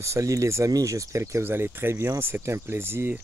Je salue les amis, j'espère que vous allez très bien. C'est un plaisir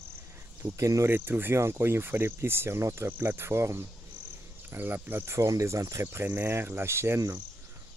pour que nous retrouvions encore une fois de plus sur notre plateforme, la plateforme des entrepreneurs, la chaîne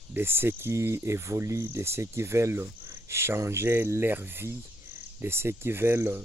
de ceux qui évoluent, de ceux qui veulent changer leur vie, de ceux qui veulent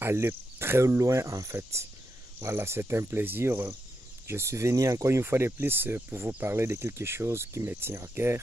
aller très loin en fait. Voilà, c'est un plaisir. Je suis venu encore une fois de plus pour vous parler de quelque chose qui me tient à cœur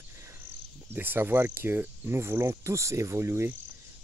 de savoir que nous voulons tous évoluer,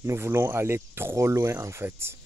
nous voulons aller trop loin en fait.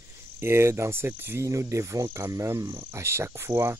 Et dans cette vie, nous devons quand même à chaque fois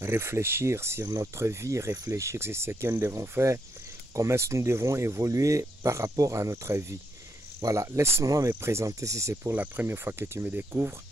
réfléchir sur notre vie, réfléchir sur ce que nous devons faire, comment est-ce que nous devons évoluer par rapport à notre vie. Voilà, laisse-moi me présenter si c'est pour la première fois que tu me découvres.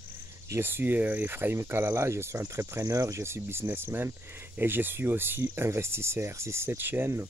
Je suis euh, Ephraim Kalala, je suis entrepreneur, je suis businessman et je suis aussi investisseur. Sur cette chaîne,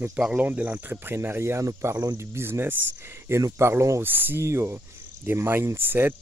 nous parlons de l'entrepreneuriat, nous parlons du business et nous parlons aussi euh, des mindset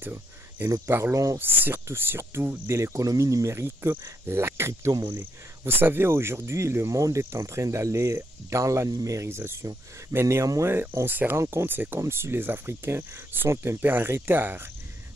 et nous parlons surtout, surtout de l'économie numérique, la crypto-monnaie. Vous savez, aujourd'hui, le monde est en train d'aller dans la numérisation. Mais néanmoins, on se rend compte, c'est comme si les Africains sont un peu en retard.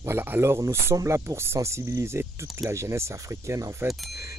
Voilà, alors nous sommes là pour sensibiliser toute la jeunesse africaine, en fait,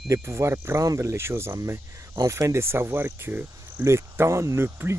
de pouvoir prendre les choses en main, enfin de savoir que le temps ne plus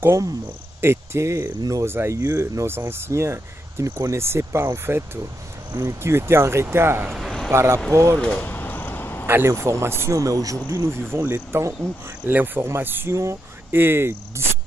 comme étaient nos aïeux, nos anciens, qui ne connaissaient pas, en fait, qui étaient en retard par rapport à l'information. Mais aujourd'hui, nous vivons le temps où l'information est disponible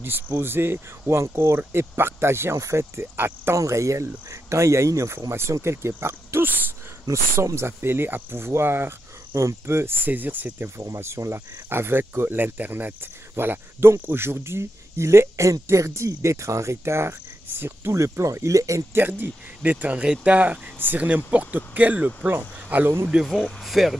disposer ou encore est partagé en fait à temps réel. Quand il y a une information quelque part, tous nous sommes appelés à pouvoir on peut saisir cette information-là avec euh, l'Internet. Voilà. Donc aujourd'hui, il est interdit d'être en retard sur tous les plans. Il est interdit d'être en retard sur n'importe quel plan. Alors nous devons faire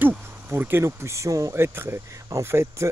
tout pour que nous puissions être en fait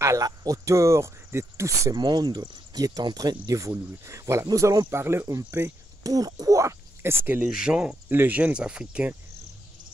à la hauteur de tout ce monde qui est en train d'évoluer. Voilà, nous allons parler un peu pourquoi est-ce que les gens, les jeunes africains,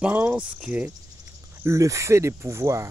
pensent que le fait de pouvoir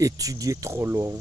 étudier trop long,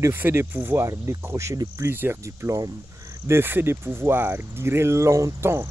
le fait de pouvoir décrocher de plusieurs diplômes, le fait de pouvoir durer longtemps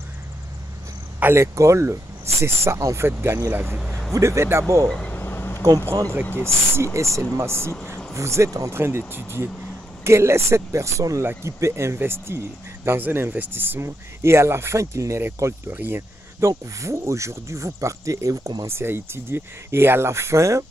à l'école, c'est ça en fait gagner la vie. Vous devez d'abord comprendre que si et seulement si vous êtes en train d'étudier, quelle est cette personne-là qui peut investir dans un investissement et à la fin qu'il ne récolte rien? Donc vous, aujourd'hui, vous partez et vous commencez à étudier et à la fin,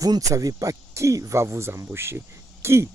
vous ne savez pas qui va vous embaucher, qui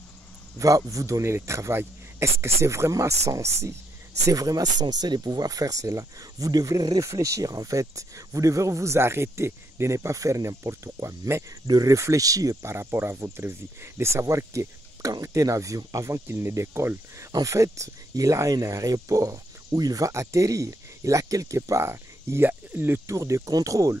va vous donner le travail. Est-ce que c'est vraiment censé c'est vraiment censé de pouvoir faire cela. Vous devrez réfléchir en fait. Vous devrez vous arrêter de ne pas faire n'importe quoi, mais de réfléchir par rapport à votre vie. De savoir que quand un avion, avant qu'il ne décolle, en fait, il a un aéroport où il va atterrir. Il a quelque part, il y a le tour de contrôle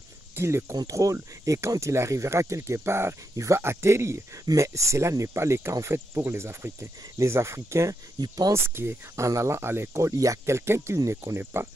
le contrôle et quand il arrivera quelque part, il va atterrir. Mais cela n'est pas le cas en fait pour les Africains. Les Africains, ils pensent qu'en allant à l'école, il y a quelqu'un qu'ils ne connaissent pas,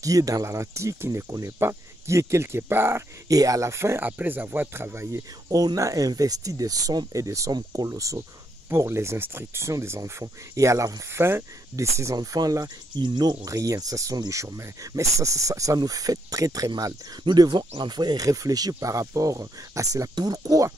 qui est dans la nature, qui ne connaît pas, qui est quelque part, et à la fin, après avoir travaillé, on a investi des sommes et des sommes colossaux pour les instructions des enfants. Et à la fin de ces enfants-là, ils n'ont rien. Ce sont des chômeurs. Mais ça, ça, nous fait très très mal. Nous devons enfin réfléchir par rapport à cela. Pourquoi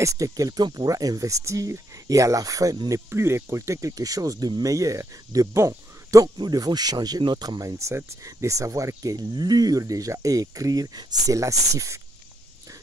est-ce que quelqu'un pourra investir et à la fin ne plus récolter quelque chose de meilleur, de bon? Donc nous devons changer notre mindset de savoir que lire déjà et écrire, cela suffit.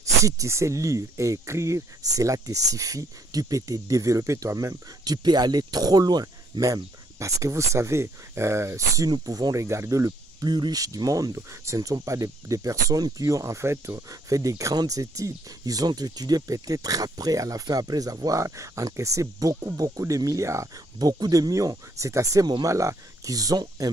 Si tu sais lire et écrire, cela te suffit. Tu peux te développer toi-même. Tu peux aller trop loin même. Parce que vous savez, euh, si nous pouvons regarder le plus riche du monde, ce ne sont pas des, personnes qui ont en fait fait des grandes études. Ils ont étudié peut-être après, à la fin, après avoir encaissé beaucoup, beaucoup de milliards, beaucoup de millions. C'est à ce moment-là qu'ils ont un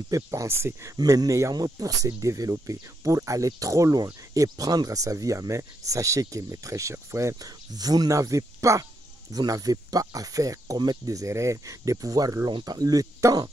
peu pensé. Mais néanmoins, pour se développer, pour aller trop loin et prendre sa vie à main, sachez que mes très chers frères, vous n'avez pas, vous n'avez pas à faire commettre des erreurs, de pouvoir longtemps. Le temps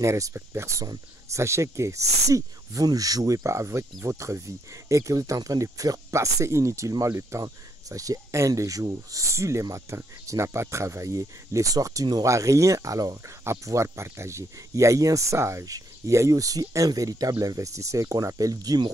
ne respecte personne. Sachez que si vous ne jouez pas avec votre vie et que vous êtes en train de faire passer inutilement le temps, Sachez, un des jours, sur les matins, tu n'as pas travaillé. Le soir, tu n'auras rien alors à pouvoir partager. Il y a eu un sage, il y a eu aussi un véritable investisseur qu'on appelle Jim.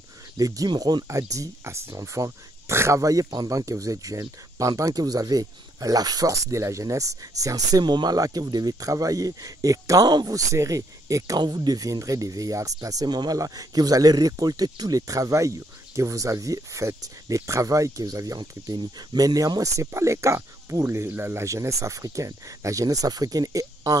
Le Jim a dit à ses enfants, travaillez pendant que vous êtes jeune, pendant que vous avez la force de la jeunesse. C'est en ce moment-là que vous devez travailler. Et quand vous serez et quand vous deviendrez des veillards, c'est à ce moment-là que vous allez récolter tous les travail que vous aviez fait, les travail que vous aviez entretenu. Mais néanmoins, ce n'est pas le cas pour la, jeunesse africaine. La jeunesse africaine est en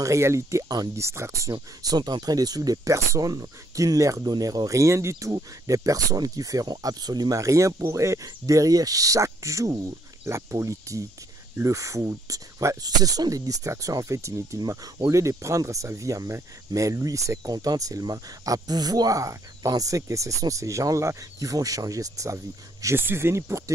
réalité en distraction. Ils sont en train de suivre des personnes qui ne leur donneront rien du tout, des personnes qui feront absolument rien pour eux derrière chaque jour la politique, le foot. ce sont des distractions en fait inutilement. Au lieu de prendre sa vie en main, mais lui se contente seulement à pouvoir penser que ce sont ces gens-là qui vont changer sa vie. Je suis venu pour te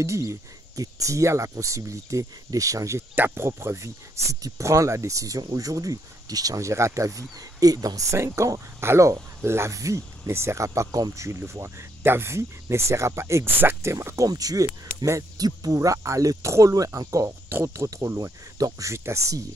dire que tu as la possibilité de changer ta propre vie. Si tu prends la décision aujourd'hui, tu changeras ta vie. Et dans cinq ans, alors la vie ne sera pas comme tu le vois ta vie ne sera pas exactement comme tu es, mais tu pourras aller trop loin encore, trop, trop, trop loin. Donc, je t'assire,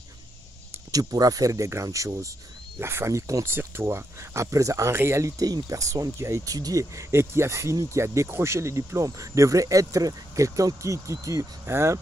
tu pourras faire des grandes choses. La famille compte sur toi. Après, en réalité, une personne qui a étudié et qui a fini, qui a décroché le diplôme, devrait être quelqu'un qui, qui, qui, hein,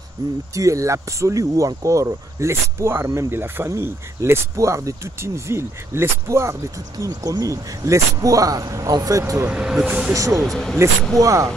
qui est l'absolu ou encore l'espoir même de la famille, l'espoir de toute une ville, l'espoir de toute une commune, l'espoir en fait de toutes les choses, l'espoir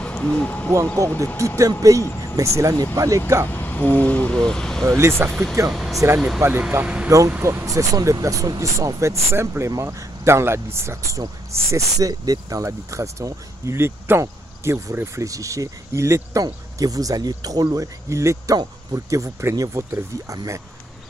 ou encore de tout un pays. Mais cela n'est pas le cas pour euh, euh, les Africains. Cela n'est pas le cas. Donc, ce sont des personnes qui sont en fait simplement dans la distraction. Cessez d'être dans la distraction. Il est temps que vous réfléchissiez. Il est temps que vous alliez trop loin. Il est temps pour que vous preniez votre vie en main.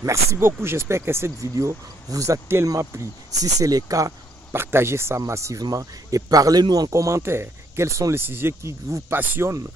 Merci beaucoup. J'espère que cette vidéo vous a tellement plu. Si c'est le cas, partagez ça massivement et parlez-nous en commentaire. Quels sont les sujets qui vous passionnent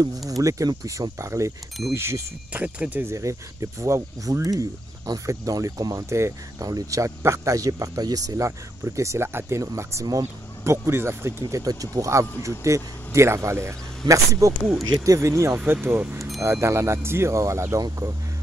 vous voulez que nous puissions parler. Nous, je suis très très très heureux de pouvoir vous lire en fait dans les commentaires, dans le chat, partager, partager cela pour que cela atteigne au maximum beaucoup des Africains que toi tu pourras ajouter de la valeur. Merci beaucoup. J'étais venu en fait euh, euh, dans la nature, voilà donc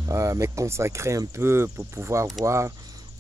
euh, me consacrer un peu pour pouvoir voir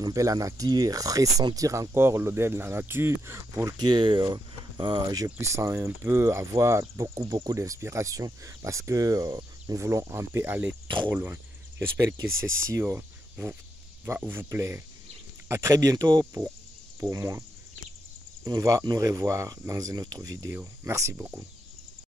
un peu la nature, ressentir encore l'odeur de la nature pour que euh, je puisse un peu avoir beaucoup, beaucoup d'inspiration parce que euh, nous voulons un peu aller trop loin. J'espère que ceci euh, va vous plaire. À très bientôt pour, pour moi. On va nous revoir dans une autre vidéo. Merci beaucoup.